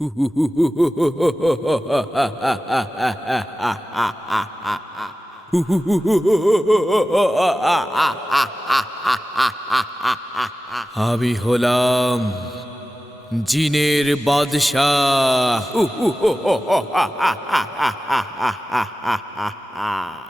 আমি হলাম জিনের বাদশাহ।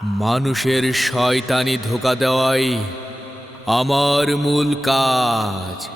মানুষের শয়তানি ধোকা দেওয়াই আমার মূল কাজ।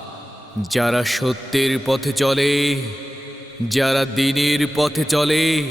যারা সত্যের পথে চলে যারা দিনের পথে চলে,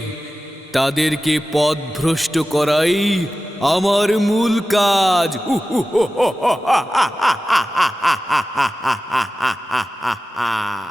তাদেরকে পথভ্রষ্ট করাই আমার মূল কাজ।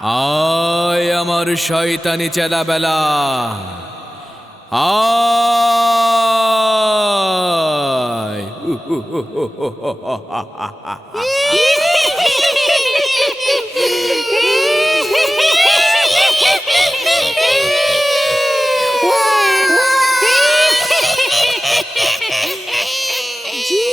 আয় আমার শয়তানি চেলাবেলা। আয়।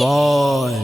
বল।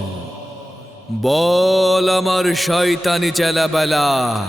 বল আমার শয়তানি চেলাবেলা।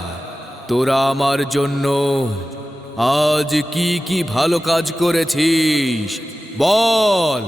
তোরা আমার জন্য আজ কি কি ভালো কাজ করেছিস? বল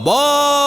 বল।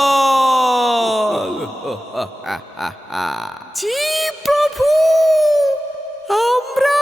প্রভু, আমরা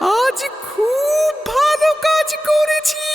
আজ খুব ভালো কাজ করেছি।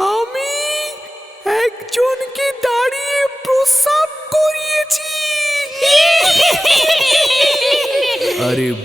আমি একজনকে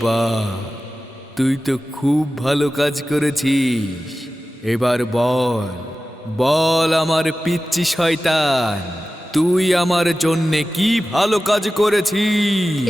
বাহ তুই তো খুব ভালো কাজ করেছিস। এবার বল বল আমার পিচ্ছি শয়তান, তুই আমার জন্যে কি ভালো কাজ করেছিস?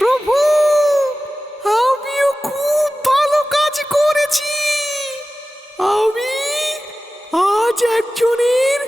প্রভু, আমিও খুব ভালো কাজ করেছি। আমি আজ একজনের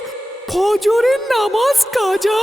ফজরের নামাজ কাজা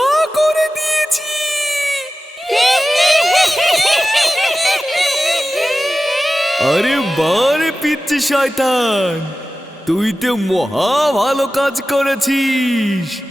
আরে বারে পিচ্ছি শয়তান। তুই তো মহা ভালো কাজ করেছিস।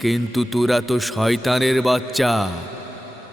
কিন্তু তোরা তো শয়তানের বাচ্চা।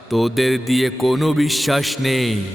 তোদের দিয়ে কোনো বিশ্বাস নেই।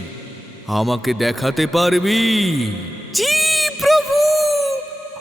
আমাকে দেখাতে পারবি? জি প্রভু,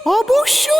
অবশ্যই।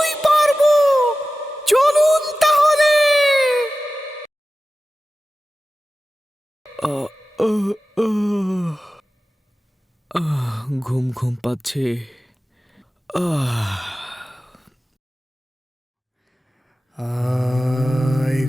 ঘুম ঘুম পাচ্ছে। আয়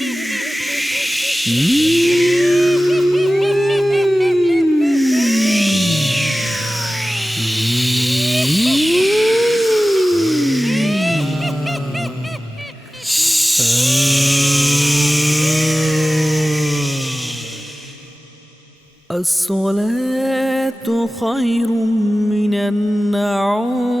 الصلاة خير من النعوم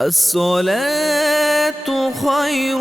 الصلاة خير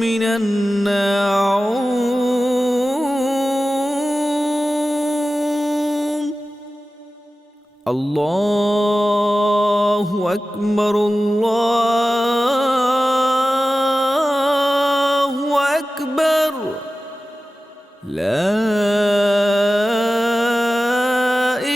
من النعوم الله أكبر الله أكبر لا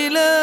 إله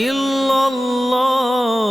إلا الله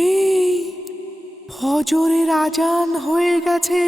এই ফজরের আজান হয়ে গেছে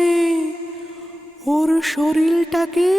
ওর শরীরটাকে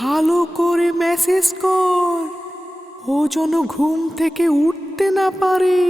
ভালো করে মেসেজ কর। ও যেন ঘুম থেকে উঠতে না পারে।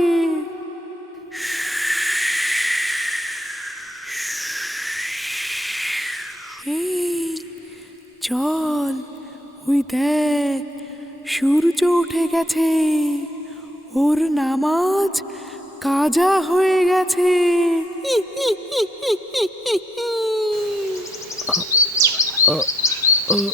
চল ওই দেখ সূর্য উঠে গেছে। ওর নামাজ কাজা হয়ে গেছে।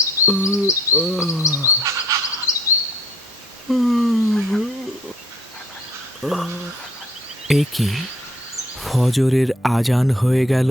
এ কি ফজরের আজান হয়ে গেল।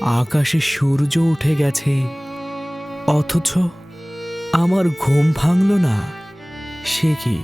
আকাশে সূর্য উঠে গেছে। অথচ আমার ঘুম ভাঙল না। সে কি?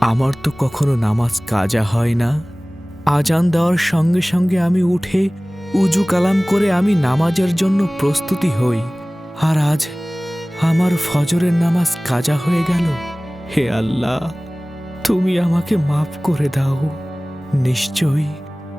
আমার তো কখনো নামাজ কাজা হয় না। আজান দেওয়ার সঙ্গে সঙ্গে আমি উঠে উজু কালাম করে আমি নামাজের জন্য প্রস্তুতি হই। আর আজ আমার ফজরের নামাজ কাজা হয়ে গেল। হে আল্লাহ! তুমি আমাকে মাফ করে দাও। নিশ্চয়ই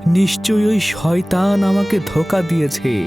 নিশ্চয়ই ওই শয়তান আমাকে ধোকা দিয়েছে।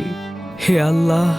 হে আল্লাহ,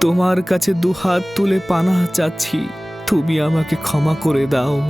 তোমার কাছে দুহাত তুলে পানা চাচ্ছি। তুমি আমাকে ক্ষমা করে দাও।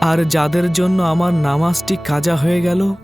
আর যাদের জন্য আমার নামাজটি কাজা হয়ে গেল,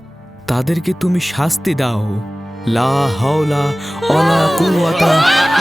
তাদেরকে তুমি শাস্তি দাও। লা হাওলা ওয়ালা কুওয়াতা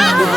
ইল্লা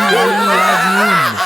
বিল্লাহ